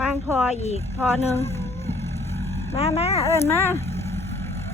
วางทออีกทอหนึ่งมามาเอิญมา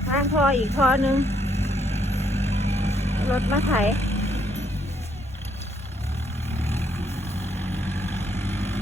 วางทออีกทอหนึ่งรถมาไถ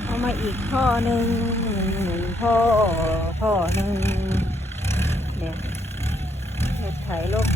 เอามาอีกท่อหนึ่งหนึ่งท่อท่อหนึ่งเนี่ยรถไถลง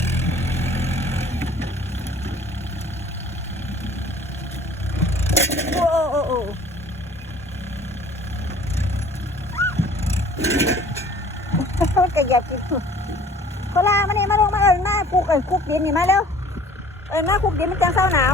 โอ้โอ้โอ้ จะอยากกินโคลามาเนี่ยมาลงมาเอิญมาคุกเอิญคุกดินนี่มาเร็วเอิญมาคุกดินมันจังเศร้าหนาว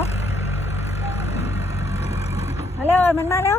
มาเร็วเอิญมันมาเร็ว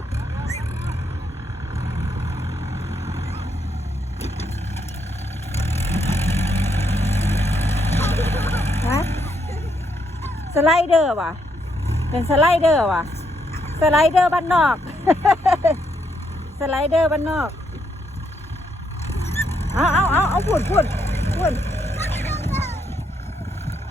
ฮะสไลเดอร์ว่ะ เป็นสไลเดอร์ว่ะ สไลเดอร์บ้านนอก สไลเดอร์บ้านนอก เอาเอาเอาเอาพูดพูดพูด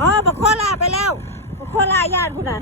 อ๋อบักโคลาไปแล้วบักโคลาญาติคุณน่ะ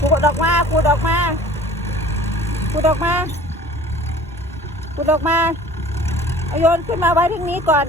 กูดออกมากูดออกมากูดออกมากูดออกมาเอาโยนขึ้นมาไว้ทางนี้ก่อน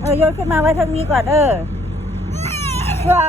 เออโยนขึ้นมาไว้ทางนี้ก่อน เออว้า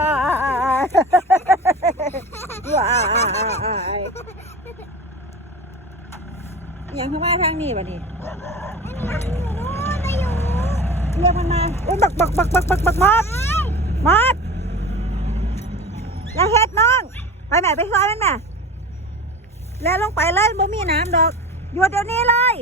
ว้ายัง เข้ามาทางนี้บ่นี่เรียกมันมาโอ้ยบักบักบักบักบักบักมอดมอดอย่าเฮ็ดน้อง ไปแม่ไปซอยมันแม่แล้วลงไปเลยบ่มีน้ำดอก หยุดเดี๋ยวนี้เลย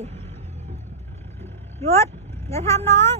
หยุด อย่าทำน้อง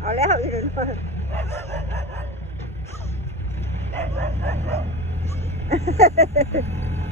เอาแล้วอีกแล้ว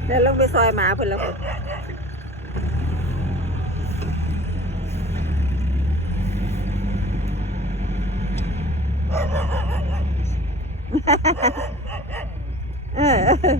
แล้วลงไปซอยหมาเพิ่นแล้วก็เออ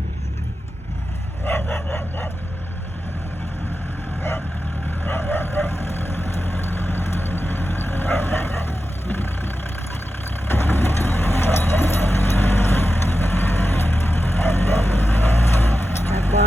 แล้วก็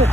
ร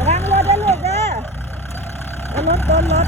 ะวังรถด้วยลูกเด้อรถโดนรถ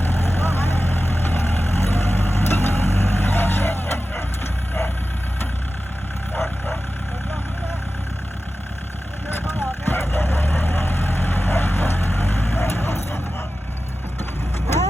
ฮะ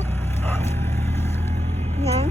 หยัง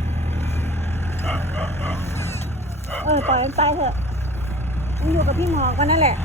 เออปล่อย มันไปเถอะมันอยู่กับพี่หมอกันนั่นแหละ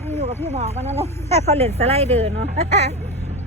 มันอยู่กับพี่หมอกันนั่นแหละเขาเล่นสไลเดอร์เนาะ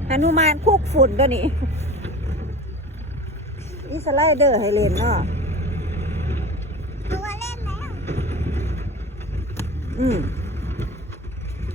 หนุมานคุกฝุ่นตัวนี้นี่สไลเดอร์ให้เล่นเนาะตัวเล่นแล้ว อืม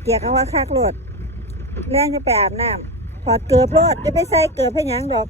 เกียกเอาว่าคักรถแรงจะไปอาบน้ำถอดเกือบรถจะไปใส่เกือบให้ยังดอก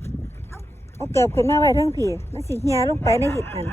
เอาเกือบขึ้นมาไว้ทั้งผีมันสิเฮียลงไปในหิดนั่น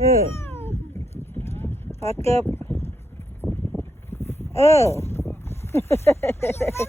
เออถอดเกือบเออไม่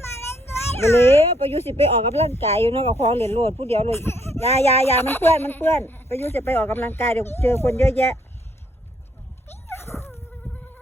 มาเล่นด้วยไปเลยประยุทธ์สิไปออกกำลังกายอยู่เนอกกับคลองเหรียญโลดผู้เดียวเลยอยาอยาอยามันเปื้อนมันเปื้อนประยุทธ์จะไปออกกำลังกายเดี๋ยวเจอคนเยอะแยะ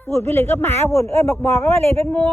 พูดไปเลยก็หมาพุ่นเอ้ยบอกบอกก็ว่าเลยเป็นหมู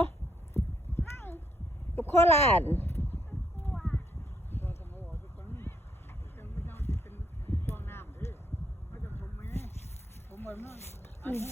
กับโคราช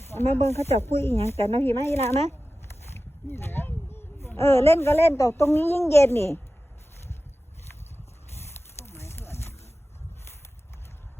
เอามาเบิ่งเขาเจะคุยอีหยังกันมาพี่มาอีละมาเออเล่นก็เล่นตรงตรงนี้ยิ่งเย็นนี่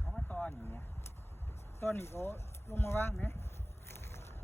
เอามาตอนอย่างเงี้ยตอนนี้เขาลงมาว่างไหม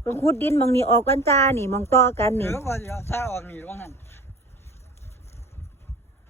ก็ขุดดินบางนี่ออกกันจ้านี่มองต่อกันหรืนี่อว่าจะเอาซ่าออกหนีว่างหัน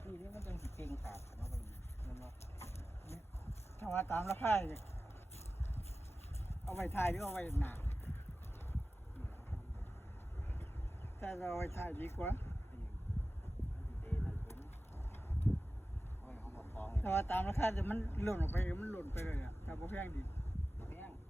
นี่นี่มันเป็นสีเก่งขาดเนาะมันมันว่าเนี่ยถ้าว่าตามราคาเนี่ยเอา ไปถ่ายหรือเอาไปหนาแต่เราเอาไปถ่ายดีกว่าถ้าว่าตามราคาจะมันหล่นออกไปมันหล่นไปเลยอะแต่พอแพงดี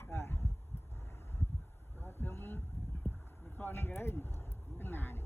ได้แล้วเติมเป็นฟองนึงก็ได้นี่ตั้งนานนี่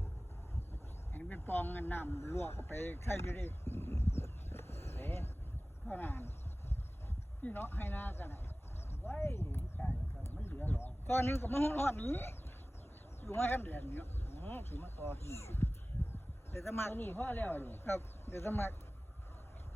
อันนี้เป็นฟองเงินน้ำลวกเข้าไปใครอยู่ดิเอ๊ะเท่านานพี่เนาะให้หน้ากันไหนไว้ไก่ มันเหลือหรอก้อนหนึงกับมะฮุ่งรอดนี้ลุงให้ขั้นเดือนนี้เนาะอือสิมาต่อที่เดี๋ยวจะมาตัวนี้พอแล้วนี่ครับ เดี๋ยวจะมา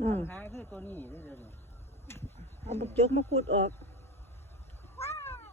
อืมหาคือตัวนี้เด้อเดี๋ยวนี้เอาบุกจกมาพูดออก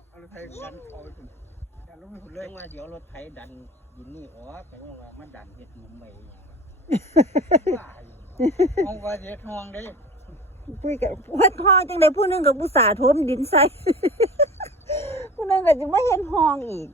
เอารถไฟดันเขาไปถึงดันลงไปหุ่นเลเรื่ยองว่าเดี๋ยวรถไถดันดินนี่ออกแต่ว่ามันดันเฮ็ดหลุมไปว่าอยู่ห้องว่าเจ็ดห้องเด้คุยกับเฮ็ดห้องจังไดผู้หนึงกับผู้สาห์ถมดินใส่ ผู้หนึงก็จะมาเฮ็ดห้องอีก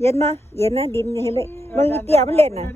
เย็นมาเย็นนะดินนี่เห็นเลยบางอีเตี้ยมันเล่นน่ะ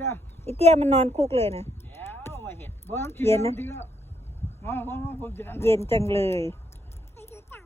อีเตี้ยมันนอนคุกเลยนะแล้วมาเฮ็ดบ้านเย็นนะมามามาผมจะดันเย็นจังเลยไปดูจับ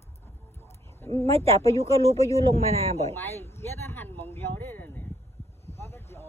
ไม่จับประยุก็รู้ประยุลงมานาบ่อยไม้เฮ็ดอาหารหมองเดียวได้เลยเนี่ยว่ามันสิเอา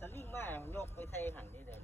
สลิงมายกไปใส่หันได้เลย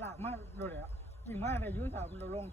หลากมากดูเลยอะยิ่งมากเลยยุ่งสาวเราลง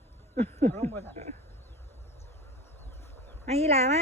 เราลงบริษัท ไอ้หลามา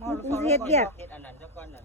มากูเฮ็ดเวียกเฮ็ดอันนั้นเจ้าก้อนนั่น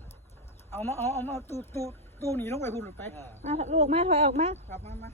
เอามาเอาเอามาตู้ตู้ตู้หนีลงไปหุ่นไปเออมาลูกมาถอยออกมากลับมามา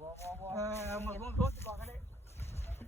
บ่บ่บ่เออมาลงรถบอกกันได้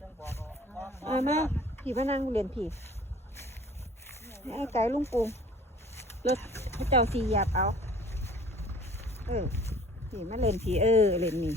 จังบอกเอาเออมาผีพนังเรียนผีไอ้ไก่ลุงปูรถพระเจ้าสีหยาบเอา เออผีมาเล่นผีเออเล่นนี่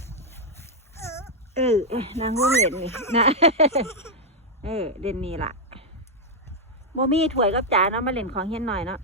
เออเออเอ้ยนางร่วงเล่นนี่นะ เออเล่นนี่ล่ะ บ่มีถ้วยกับจานเนาะมาเล่นของเฮียนหน่อยเนาะ